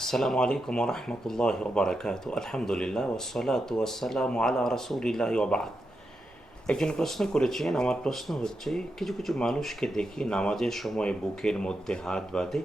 আসসালামু আলাইকুম রহমতুল্লাহ ওবরাকাত আলহামদুলিল্লাহ ওসলাত ওয়াসালাম আলা রাসুলিল্লাহ ওবাদ একজন প্রশ্ন করেছেন, আমার প্রশ্ন হচ্ছে, কিছু কিছু মানুষকে দেখি নামাজের সময় বুকের মধ্যে হাত বাঁধে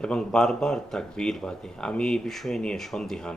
এবং বারবার তাকবীর বাঁধে। আমি এই বিষয়ে নিয়ে সন্দিহান।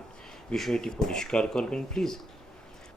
বিষয়টি পরিষ্কার করবেন, প্লিজ।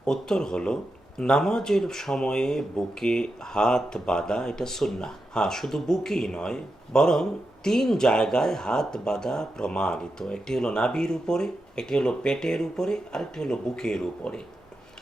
উত্তর হলো নামাজের সময়ে বুকে হাত বাঁধা, এটা সুন্না হ্যাঁ শুধু বুকেই নয়, বরং তিন জায়গায় হাত বাঁধা প্রমাণিত। একটি হলো নাবির উপরে, একটি হলো পেটের উপরে, আরেকটি হলো বুকের উপরে।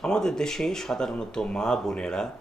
আমাদের দেশে সাধারণত মা বোনেরা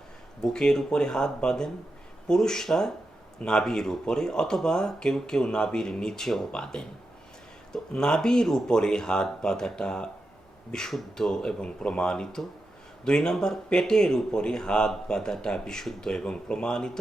বুকের উপরে হাত বাঁধেন, পুরুষরা নাবির উপরে, অথবা কেউ কেউ নাবির নিচেও বাঁধেন। তো নাবির উপরে হাত বাঁধাটা বিশুদ্ধ এবং প্রমাণিত। দুই নম্বর, পেটের উপরে হাত বাঁধাটা বিশুদ্ধ এবং প্রমাণিত।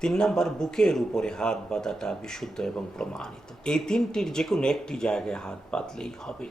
তিন নম্বর, বুকের উপরে হাত বাঁধাটা বিশুদ্ধ এবং প্রমাণিত। এই তিনটির যে কোনো একটি জায়গায় হাত বাঁধলেই হবে।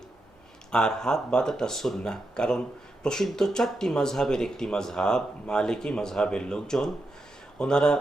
আর হাত বাঁধাটা সুন্না কারণ প্রসিদ্ধ চারটি মাঝহাবের একটি মাঝহাব মালিকি মাঝহাবের লোকজন, ওনারা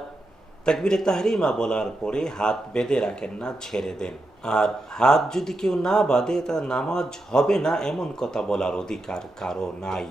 তাকবিরে তাহরিমা বলার পরে হাত বেঁধে রাখেন না ছেড়ে দেন। আর হাত যদি কেউ না বাঁধে তা নামাজ হবে না, এমন কথা বলার অধিকার কারও নাই।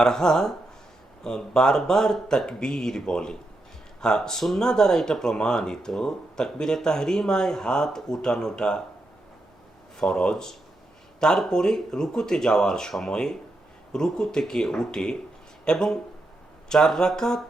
আর হা বারবার তাকবীর বলে। হ্যাঁ সুন্না দ্বারা এটা প্রমাণিত, তাকবিরে তাহরিমায় হাত উঠানোটা ফরজ। তারপরে রুকুতে যাওয়ার সময়ে রুকু থেকে উঠে এবং চার রাকাত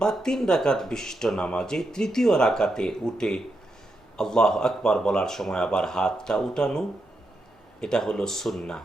বা তিন রাকাত বিশিষ্ট নামাজে তৃতীয় রাকাতে উঠে আল্লাহ আকবার বলার সময় আবার হাতটা উঠানো, এটা হলো সুন্না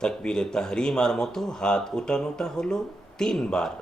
তাকবীরে তাহরিমার মতো হাত উঠানোটা হলো তিনবার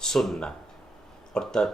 সুন্না অর্থাৎ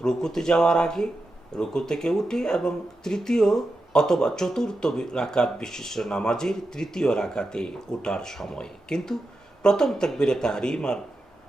রুকুতে যাওয়ার আগে রুকু থেকে উঠে এবং তৃতীয় অথবা চতুর্থ রাকাত বিশিষ্ট নামাজের তৃতীয় রাকাতে ওঠার সময়ে। কিন্তু প্রথম তাকবিরে তাহরিমার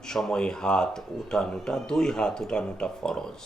সময়ে হাত উঠানোটা, দুই হাত উঠানোটা ফরজ।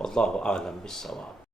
আল্লাহ আলম বিসওয়াব